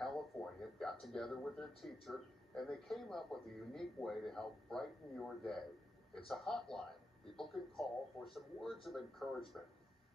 California got together with their teacher and they came up with a unique way to help brighten your day. It's a hotline. People can call for some words of encouragement.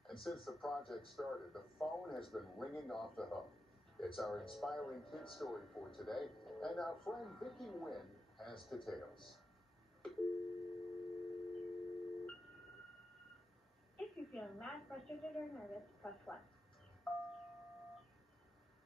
And since the project started, the phone has been ringing off the hook. It's our inspiring kid story for today, and our friend Vicky Nguyen has details. If you're feeling mad, frustrated, or nervous, press 1.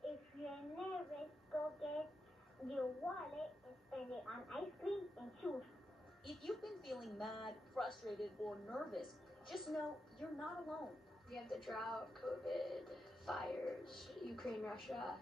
If you're nervous, go get your wallet and spend it on ice cream and shoes. If you've been feeling mad, frustrated, or nervous, just know you're not alone. We have the drought, COVID, fires, Ukraine, Russia.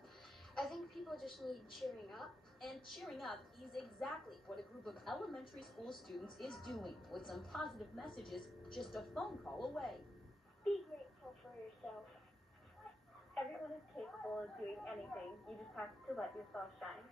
I think people just need cheering up. And cheering up is exactly what a group of elementary school students is doing with some positive messages just a phone call away. Be grateful for yourself. Everyone is capable of doing anything. You just have to let yourself shine.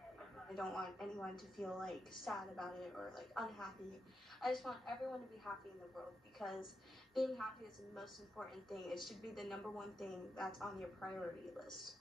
I don't want anyone to feel like sad about it or like unhappy. I just want everyone to be happy in the world because being happy is the most important thing. It should be the number one thing that's on your priority list.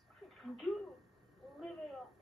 Do live it up.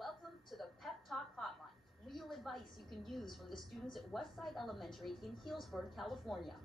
Welcome to the Pep Talk Hotline. Real advice you can use from the students at Westside Elementary in Healdsburg, California.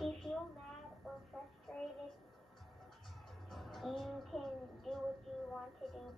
Do you feel mad or frustrated,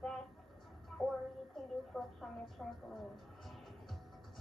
to or you can do flips on the trampoline.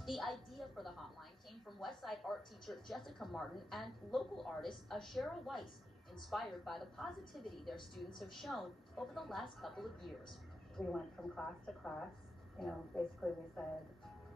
The idea for the hotline came from Westside art teacher Jessica Martin and local artist Cheryl Weiss, inspired by the positivity their students have shown over the last couple of years. We went from class to class. You know, basically we said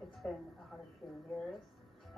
it's been a hard few years.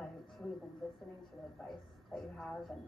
Uh, we've been listening to the advice that you have and,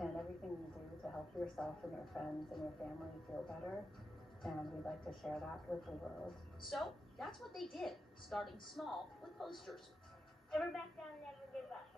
and everything you do to help yourself and your friends and your family feel better. And we'd like to share that with the world. So that's what they did, starting small with posters. Never back down, never give up.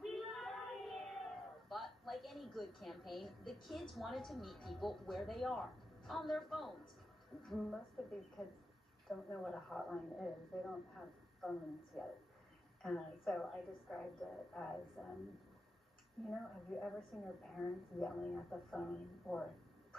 We love you! But like any good campaign, the kids wanted to meet people where they are, on their phones. Most of these kids don't know what a hotline is. They don't have phones yet. Uh, so I described it as, um, you know, have you ever seen your parents yelling at the phone or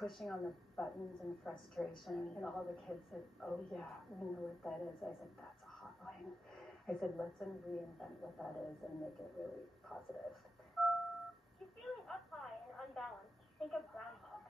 pushing on the buttons and frustration? And all the kids said, oh yeah, we know what that is. I said, that's a hotline. I said, let's reinvent what that is and make it really positive. You're feeling up high and unbalanced. Think of groundhog.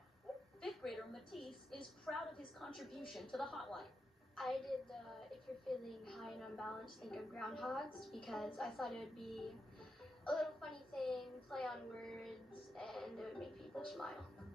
Fifth grader Matisse is proud of his contribution to the hotline. I did the if you're feeling high and unbalanced, think of groundhogs because I thought it would be a little funny thing,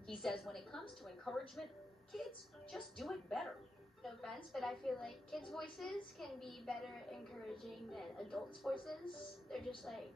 He says when it comes to encouragement, kids just do it better. No offense, but I feel like kids' voices can be better encouraging than adults' voices. They're just like,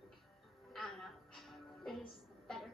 I don't know, they're just better.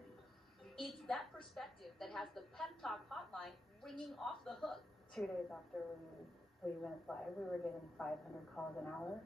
It's that perspective that has the Pep Talk hotline ringing off the hook. Two days after we, we went live, we were getting 500 calls an hour.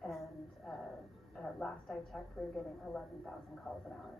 And uh, uh, last I checked, we were getting 11,000 calls an hour.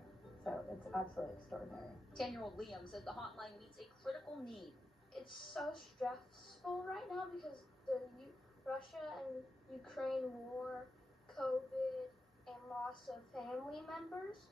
So it's absolutely extraordinary. 10 year old Liam says the hotline meets a critical need. It's so stressful right now because the U- Russia and Ukraine war, COVID, and loss of family members.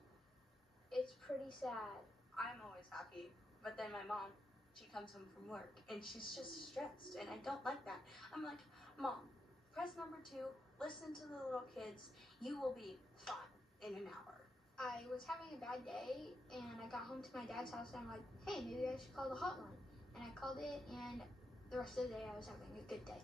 It's pretty sad. I'm always happy, but then my mom, she comes home from work and she's just stressed, and I don't like that. I'm like, Mom, press number two, listen to the little kids. You will be fine in an hour. I was having a bad day and I got home to my dad's house and I'm like, hey, maybe I should call the hotline. And I called it and the rest of the day I was having a good day.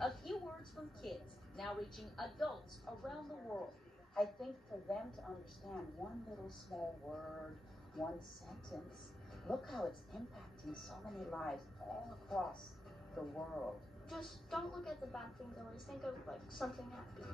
A few words from kids, now reaching adults around the world. I think for them to understand one little small word, one sentence, look how it's impacting so many lives all across the world. Just don't look at the bad things always. Think of like something happy.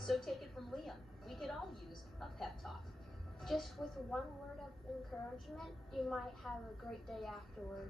So take it from Liam. We could all use a pep talk. Just with one word of encouragement, you might have a great day afterward.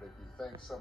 Vicky, thanks so much.